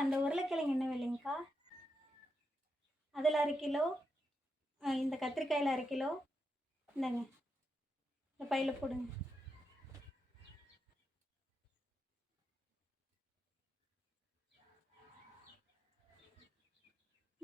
அந்த உருளைக்கிழங்கு என்ன விலைங்கக்கா? அதில் அரை கிலோ. இந்த கத்திரிக்காயில் அரை கிலோ. இந்தாங்க. இந்த பையில் போடுங்க.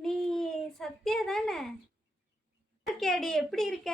நீ சத்யா தானே? இருக்கியாடி எப்படி இருக்க?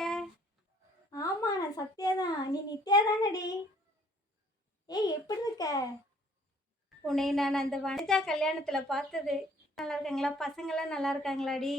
ஆமாம் நான் சத்யா தான். நீ நித்யா தானடி ஏய் எப்படி இருக்க? உன்னை நான் அந்த வனஜா கல்யாணத்தில் பார்த்தது. நல்லா இருக்காங்களா? பசங்களாம் நல்லா இருக்காங்களாடி?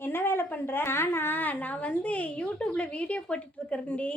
என்ன வேலை பண்ணுற நானா? நான் வந்து யூடியூப்பில் வீடியோ போட்டுட்டு இருக்கிறேன்டி.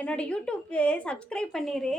என்னோட யூடியூப்க்கு சப்ஸ்கிரைப் பண்ணிடு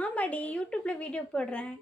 ஆமாடி யூடியூப்பில் வீடியோ போடுறேன்.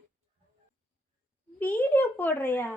வீடியோ போடுறியா?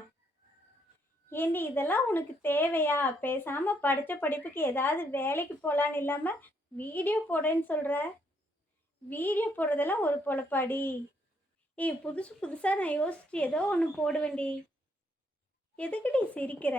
ஏண்டி இதெல்லாம் உனக்கு தேவையா? பேசாமல் படித்த படிப்புக்கு ஏதாவது வேலைக்கு போகலான்னு இல்லாமல் வீடியோ போடுறேன்னு சொல்கிற வீடியோ போடுறதெல்லாம் ஒரு பொழப்பாடி ஏய் புதுசு புதுசாக நான் யோசிச்சு ஏதோ ஒன்று போடுவேன்டி. எதுக்குடி சிரிக்கிற?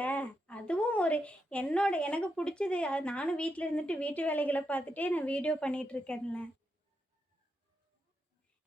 அதுவும் ஒரு என்னோட எனக்கு பிடிச்சது. அது நானும் வீட்டில் இருந்துட்டு வீட்டு வேலைகளை பார்த்துட்டே நான் வீடியோ பண்ணிட்டு இருக்கேன்ல.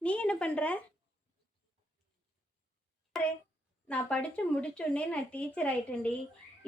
நீ என்ன பண்ணுற நான் படித்து முடிச்சோடனே நான் டீச்சர் ஆயிட்டேன்டி.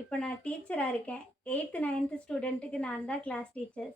இப்போ நான் டீச்சராக இருக்கேன். எயித்து நைன்த்து ஸ்டூடெண்ட்டுக்கு நான் தான் கிளாஸ் டீச்சர்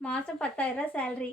மாதம் பத்தாயிரரூவா சேல்ரி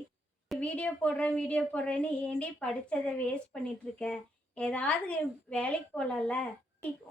வீடியோ போடுறேன் வீடியோ போடுறேன்னு ஏண்டி படித்ததை வேஸ்ட் பண்ணிகிட்ருக்கேன் ஏதாவது வேலைக்கு போகலாம்ல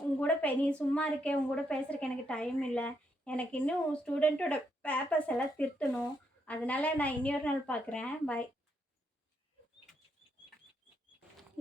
உங்க கூட பே நீ சும்மா இருக்கேன் உங்க கூட பேசுகிறக்கு எனக்கு டைம் இல்லை. எனக்கு இன்னும் ஸ்டூடெண்ட்டோட பேப்பர்ஸ் எல்லாம் திருத்தணும். அதனால் நான் இன்னொரு நாள் பார்க்குறேன் பாய்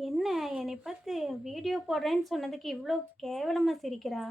என்ன என்னை பார்த்து வீடியோ போடுறேன்னு சொன்னதுக்கு இவ்வளோ கேவலமாக சிரிக்கிறா?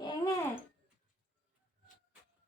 ஏங்க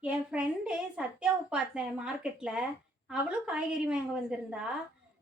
என் ஃப்ரெண்டு சத்யாவை பார்த்தேன் மார்க்கெட்டில் அவளும் காய்கறி வாங்க வந்திருந்தா.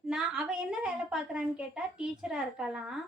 நான் அவள் என்ன வேலை பார்க்குறான்னு கேட்டால் டீச்சராக இருக்காளாம்.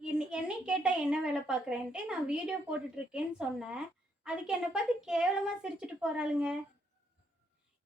என்னை என்னை கேட்டால் என்ன வேலை பார்க்குறேன்ட்டு நான் வீடியோ போட்டுட்ருக்கேன்னு சொன்னேன். அதுக்கு என்னை பார்த்து கேவலமாக சிரிச்சுட்டு போகிறாளுங்க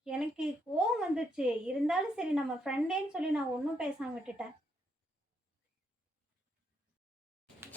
எனக்கு கோவம் வந்துச்சு இருந்தாலும் சரி நம்ம ஃப்ரெண்டேன்னு சொல்லி நான் ஒன்றும் பேசாமல் விட்டுட்டேன்.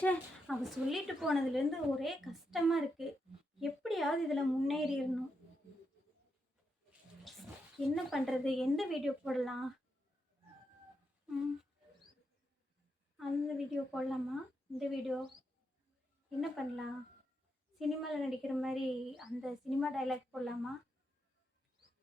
ச்சே அவ சொல்லிட்டு போனதுலேருந்து ஒரே கஷ்டமாக இருக்குது எப்படியாவது இதில் முன்னேறிடணும். என்ன பண்ணுறது எந்த வீடியோ போடலாம்? ம். அந்த வீடியோ போடலாமா? இந்த வீடியோ என்ன பண்ணலாம்? சினிமாவில் நடிக்கிற மாதிரி அந்த சினிமா டைலாக் போடலாமா?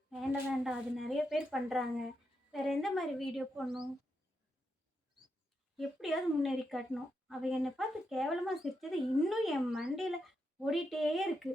வேண்டாம் வேண்டாம். அது நிறைய பேர் பண்ணுறாங்க வேற எந்த மாதிரி வீடியோ போடணும்? எப்படியாவது முன்னேறி காட்டணும். அவ என்னை பார்த்து கேவலமாக சிரித்தது இன்னும் என் மண்டையில் ஓடிட்டே இருக்கு.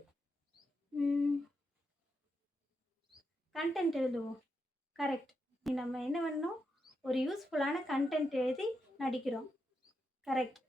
கண்டென்ட் எழுதுவோம். கரெக்ட் நம்ம என்ன பண்ணணும்? ஒரு யூஸ்ஃபுல்லான கண்டென்ட் எழுதி நடிக்கிறோம். கரெக்ட்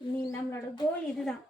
நீ நம்மளோட கோல் இதுதான்.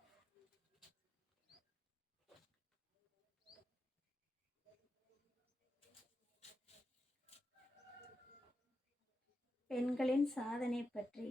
பெண்களின் சாதனை பற்றி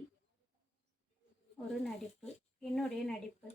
ஒரு நடிப்பு. என்னுடைய நடிப்பு.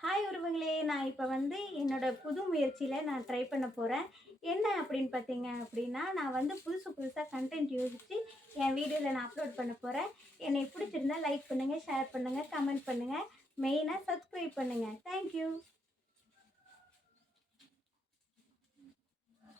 ஹாய் உறவுங்களே நான் இப்போ வந்து என்னோட புது முயற்சியில் நான் ட்ரை பண்ண போகிறேன் என்ன அப்படின்னு பார்த்தீங்க அப்படின்னா நான் வந்து புதுசு புதுசாக கண்டென்ட் யோசித்து என் வீடியோவில் நான் அப்லோட் பண்ண போகிறேன் என்னை பிடிச்சிருந்தா லைக் பண்ணுங்கள் ஷேர் பண்ணுங்கள் கமெண்ட் பண்ணுங்கள் மெயினாக சப்ஸ்கிரைப் பண்ணுங்கள் தேங்க்யூ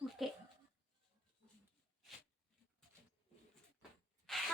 ஓகே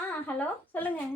ஆ ஹலோ சொல்லுங்கள்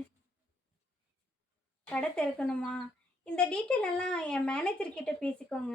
கடை திறக்கணுமா? இந்த டீட்டெயில் எல்லாம் என் மேனேஜர் கிட்ட பேசிக்கோங்க.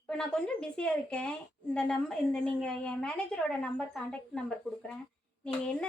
இப்போ நான் கொஞ்சம் பிஸியாக இருக்கேன். இந்த நம்பர் இந்த நீங்கள் என் மேனேஜரோட நம்பர் காண்டாக்ட் நம்பர் கொடுக்குறேன். நீங்கள் என்ன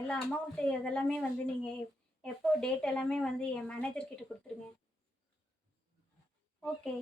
எல்லா அமௌண்ட்டு அதெல்லாமே வந்து நீங்கள் எப்போ டேட் எல்லாமே வந்து என் மேனேஜர் கிட்ட கொடுத்துருங்க. ஓகே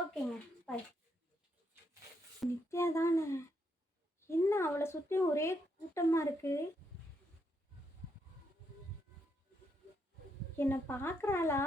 ஓகேங்க பாய் நித்யா தானே? என்ன அவளை சுற்றி ஒரே கூட்டமாக இருக்குது என்னை பார்க்குறாளா?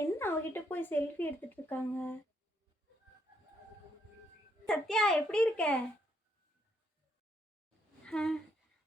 என்ன அவகிட்ட போய் செல்ஃபி எடுத்துட்டு இருக்காங்க? சத்யா எப்படி இருக்க? ஆ,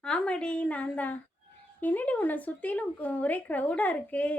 ஆமாடி நான் தான் என்னடி உன்னை சுற்றிலும் ஒரே க்ரௌடாக இருக்குது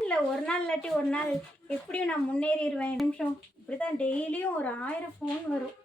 இல்லை ஒரு நாள் இல்லாட்டி ஒரு நாள். எப்படியும் நான் முன்னேறிடுவேன். நிமிஷம். இப்படி தான் டெய்லியும் ஒரு ஆயிரம் ஃபோன் வரும்.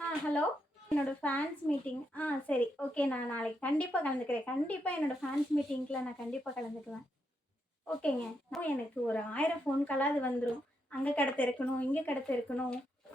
ஆ ஹலோ என்னோட ஃபேன்ஸ் மீட்டிங் ஆ சரி. ஓகே நான் நாளைக்கு கண்டிப்பாக கலந்துக்கிறேன். கண்டிப்பாக என்னோட ஃபேன்ஸ் மீட்டிங்கில் நான் கண்டிப்பாக கலந்துக்குவேன். ஓகேங்க எனக்கு ஒரு ஆயிரம் ஃபோன் காலாவது வந்துடும் அங்கே கடை திறக்கணும் இங்கே கடை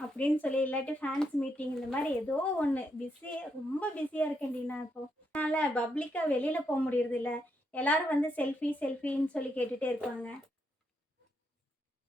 அப்படின்னு சொல்லி இல்லாட்டி ஃபேன்ஸ் மீட்டிங் இந்த மாதிரி ஏதோ ஒன்று பிஸி ரொம்ப பிஸியாக இருக்கேன்டி நான் இப்போது அதனால் பப்ளிக்காக வெளியில் போக முடியறதில்ல. எல்லாரும் வந்து செல்ஃபி செல்ஃபின்னு சொல்லி கேட்டுகிட்டே இருப்பாங்க.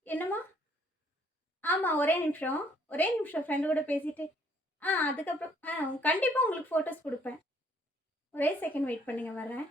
என்னம்மா? ஆமாம் ஒரே நிமிஷம். ஒரே நிமிஷம் ஃப்ரெண்டு கூட பேசிட்டு ஆ அதுக்கப்புறம் ஆ கண்டிப்பாக உங்களுக்கு ஃபோட்டோஸ் கொடுப்பேன். ஒரே செகண்ட் வெயிட் பண்ணுங்க வரேன்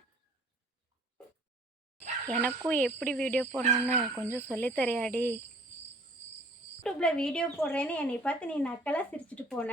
எனக்கும் எப்படி வீடியோ போடணும்னு கொஞ்சம் சொல்லித் தரியாடி. யூடியூப்பில் வீடியோ போடுறேன்னு என்னை பார்த்து நீ நக்கலாக சிரிச்சிட்டு போன.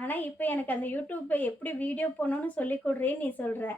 ஆனால் இப்போ எனக்கு அந்த யூடியூப்பை எப்படி வீடியோ போடணும்னு சொல்லி கொடுறேன்னு நீ சொல்கிற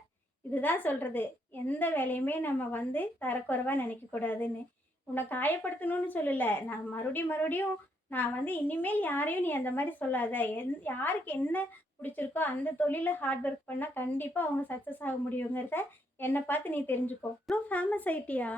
இதுதான் சொல்கிறது எந்த வேலையுமே நம்ம வந்து தரக்குறைவாக நினைக்கக்கூடாதுன்னு. உன்னை காயப்படுத்தணும்னு சொல்லலை. நான் மறுபடியும் மறுபடியும் நான் வந்து இனிமேல் யாரையும் நீ அந்த மாதிரி சொல்லாத. எந் யாருக்கு என்ன பிடிச்சிருக்கோ அந்த தொழிலில் ஹார்ட் ஒர்க் பண்ணால் கண்டிப்பாக அவங்க சக்ஸஸ் ஆக முடியுங்கிறத என்னை பார்த்து நீ தெரிஞ்சுக்கோ. இவ்வளோ ஃபேமஸ் ஆயிட்டியா?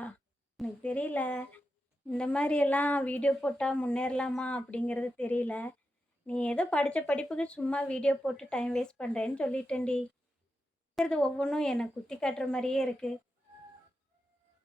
எனக்கு தெரியல. இந்த மாதிரியெல்லாம் வீடியோ போட்டால் முன்னேறலாமா அப்படிங்கிறது தெரியல. நீ ஏதோ படித்த படிப்புக்கு சும்மா வீடியோ போட்டு டைம் வேஸ்ட் பண்ணுறேன்னு சொல்லிட்டேன்டி. இருக்கிறது ஒவ்வொன்றும் என்னை குத்தி காட்டுற மாதிரியே இருக்குது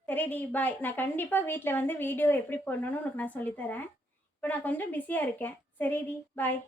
சரிடி பாய் நான் கண்டிப்பாக வீட்டில் வந்து வீடியோ எப்படி போடணும்னு உனக்கு நான் சொல்லித்தரேன் இப்போ நான் கொஞ்சம் பிஸியாக இருக்கேன். சரிடி பாய்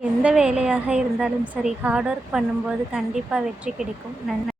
எந்த வேலையாக இருந்தாலும் சரி ஹார்ட் ஒர்க் பண்ணும்போது கண்டிப்பாக வெற்றி கிடைக்கும். நன்றி.